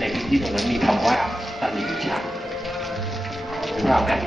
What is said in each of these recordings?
ในพื้นที่ตรงนั้นมีคำว่าตลิ่งชันหรือเปล่ากัน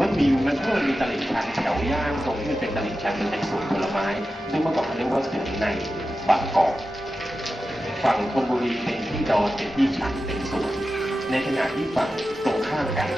มันมีมันเมื่อมันมีตลิ่งชันแถวย่างตรงที่มันเป็นตลิ่งชันมันเป็นสวนผลไม้ ซึ่งเมื่อก่อนเขาเรียกว่าสวนในบางกอกฝั่งธนบุรีเป็นที่ดอนเป็นที่ชันเป็นสวนในขณะที่ฝั่งตรงข้ามกัน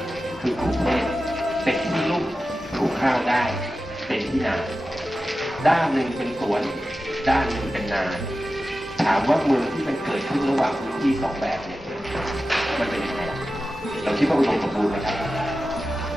คือกรุงเทพเป็นที่ลุ่มปลูกข้าวได้ เป็นที่นาด้านหนึ่งเป็นสวน ด้านหนึ่งเป็นนา ถามว่าเมืองที่มัน ดขึ้นระหว่างพื้นที่สองแบบเนี่ยมันเป็นยังไงเราคิดว่าอุดมสมบูรณ์ไหมครับ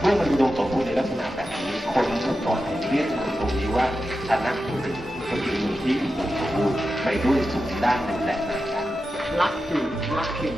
เมื่อมันอุดมสมบูรณ์ในลักษณะแบบนี้ คนเมื่อก่อนเนี่ยเรียกเมืองตรงนี้ว่าชนะบุรีก็คือเมืองที่อุดมสมบูรณ์ไปด้วยสูงด้านหนึ่งและนาด้านหนึ่งรักจืดรักเค็ม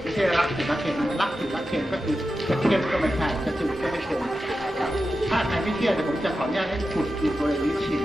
ไม่ใช่รักจืดรักเค็มนะรักจืดรักเค็มก็คือจะเค็มก็ไม่ใช่จะจืดก็ไม่เค็มถ้าใครไม่เชื่อเดี๋ยวผมจะขออนุญาตให้ขุดดูตัวนี้ชิม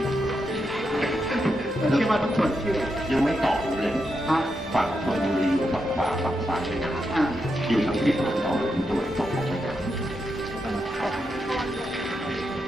เชื่อว่าทุกคนเชื่อยังไม่ตอบผมเลยอะฝั่งธนบุรีอยู่ฝั่งขวาฝั่งซ้ายแม่น้ำอะอยู่ทางทิศตะวันออกถึงตะวันตกของแม่น้ำ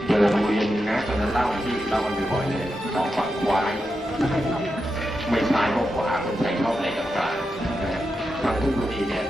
เจอโรงเรียนนึงนะตอนนั้นเล่าที่เล่ากันบ่อยๆเลยสองฝั่งควายไม่ซ้ายก็ขวาคนไทยชอบอะไรกับกลางนะฮะฝั่งธนบุรีเนี่ย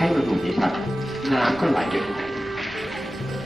ให้เราดูที่ชัดน้ำก็ไหลไปไหน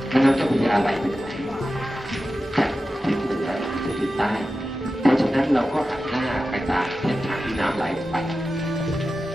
แม่น้ำเจ้าพระยาไหลไปไหนจากทิศเหนือไปทิศใต้ เพราะฉะนั้นเราก็หันหน้าไปตามเส้นทางที่น้ำไหลไป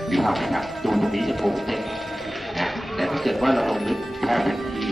มีภาพไหมครับดูตรงนี้จะโกงเต็มนะแต่ถ้าเกิดว่าเราลงนึกแค่แผนที่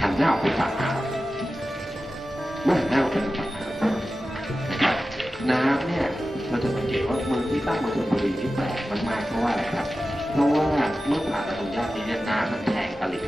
หันหน้าออกไปฝั่งอ่าวเมื่อหันหน้าออกไปฝั่งอ่าวน้ำเนี่ยเราจะสังเกตว่าเมืองที่ตั้งเมืองชลบุรีที่แปลกมากๆเพราะว่าอะไรครับ เพราะว่าเมื่อผ่านปรงย่านนี้เนี่ยน้ำมันแทงตลิ่ง